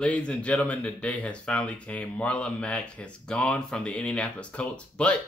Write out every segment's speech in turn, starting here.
Ladies and gentlemen, the day has finally came. Marlon Mack has gone from the Indianapolis Colts, but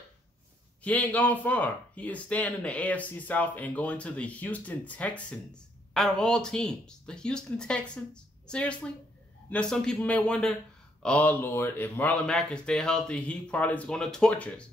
he ain't gone far. He is staying in the AFC South and going to the Houston Texans. Out of all teams, the Houston Texans? Seriously? Now, some people may wonder, oh Lord, if Marlon Mack can stay healthy, he probably is going to torture us.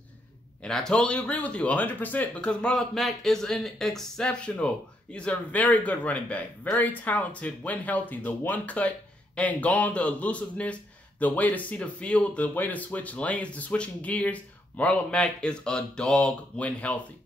And I totally agree with you 100% because Marlon Mack is an exceptional. He's a very good running back, very talented when healthy. The one cut and gone, the elusiveness, the way to see the field, the way to switch lanes, the switching gears. Marlon Mack is a dog when healthy.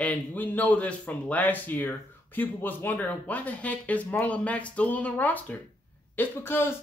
And we know this from last year. People was wondering why the heck is Marlon Mack still on the roster? It's because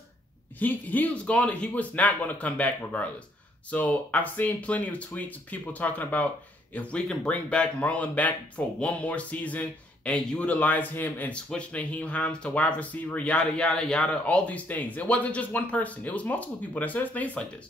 he he was going he was not going to come back regardless. So I've seen plenty of tweets of people talking about if we can bring back Marlon back for one more season and utilize him and switch Nyheim Hines to wide receiver, yada yada yada, all these things. It wasn't just one person; it was multiple people that said things like this.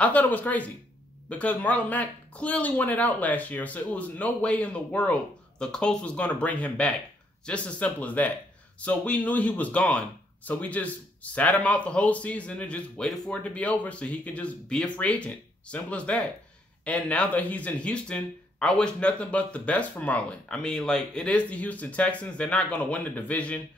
I thought it was crazy because Marlon Mack clearly wanted out last year, so it was no way in the world the Colts was going to bring him back. Just as simple as that. So we knew he was gone. So we just sat him out the whole season and just waited for it to be over so he could just be a free agent. Simple as that. And now that he's in Houston, I wish nothing but the best for Marlon. I mean, like, it is the Houston Texans. They're not going to win the division.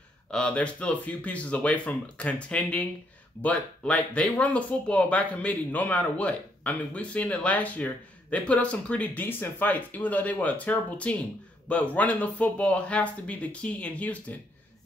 Uh, they're still a few pieces away from contending. But, like, they run the football by committee no matter what. I mean, we've seen it last year. They put up some pretty decent fights, even though they were a terrible team. But running the football has to be the key in Houston.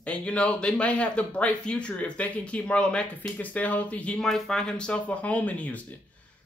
And, you know, they might have the bright future if they can keep Marlon Mack. If he can stay healthy, he might find himself a home in Houston.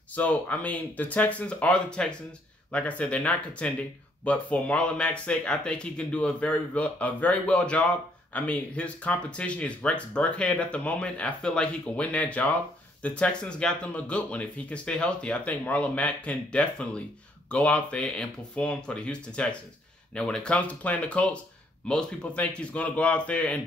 So, I mean, the Texans are the Texans. Like I said, they're not contending. But for Marlon Mack's sake, I think he can do a very, a very well job. I mean, his competition is Rex Burkhead at the moment. I feel like he can win that job. The Texans got them a good one if he can stay healthy. I think Marlon Mack can definitely go out there and perform for the Houston Texans. Now, when it comes to playing the Colts, most people think he's going to go out there and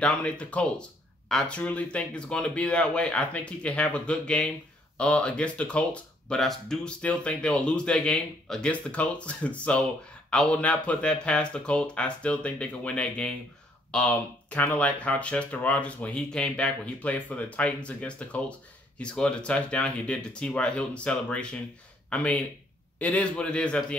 dominate the Colts. I truly think it's going to be that way. I think he can have a good game uh, against the Colts, but I do still think they will lose that game against the Colts. so I will not put that past the Colts. I still think they can win that game. Um, kind of like how Chester Rogers, when he came back, when he played for the Titans against the Colts, he scored a touchdown. He did the T.Y. Hilton celebration. I mean, it is what it is at the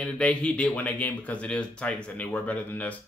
end of the day. He did win that game because it is the Titans and they were better than us.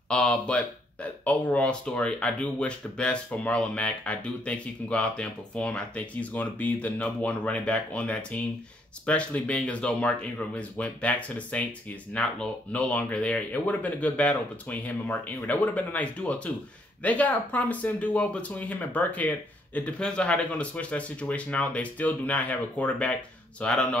Uh, but overall story, I do wish the best for Marlon Mack. I do think he can go out there and perform. I think he's going to be the number one running back on that team, especially being as though Mark Ingram has went back to the Saints. He is not lo- no longer there. It would have been a good battle between him and Mark Ingram. That would have been a nice duo too. They got a promising duo between him and Burkhead. It depends on how they're going to switch that situation out. They still do not have a quarterback, so I don't know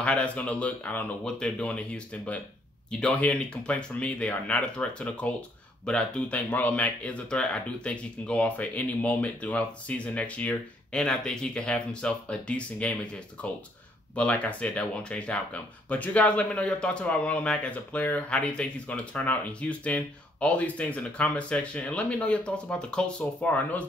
how that's going to look. I don't know what they're doing in Houston, but you don't hear any complaints from me. They are not a threat to the Colts. But I do think Marlon Mack is a threat. I do think he can go off at any moment throughout the season next year. And I think he can have himself a decent game against the Colts. But like I said, that won't change the outcome. But you guys let me know your thoughts about Marlon Mack as a player. How do you think he's going to turn out in Houston? All these things in the comment section. And let me know your thoughts about the Colts so far. I know it's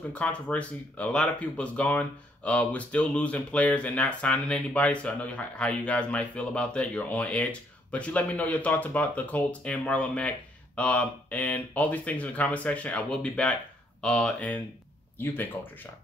been controversy. A lot of people has gone. Uh, we're still losing players and not signing anybody. So I know how you guys might feel about that. You're on edge. But you let me know your thoughts about the Colts and Marlon Mack. Um, and all these things in the comment section. I will be back. Uh, and you've been ColtureShock.